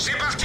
C'est parce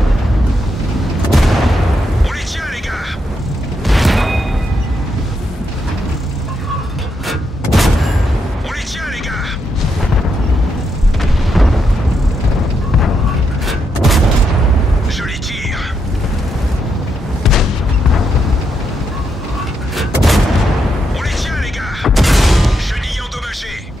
see.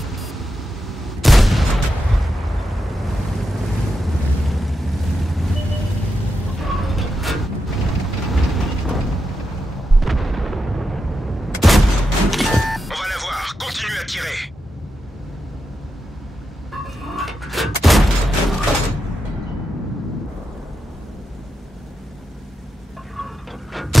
you.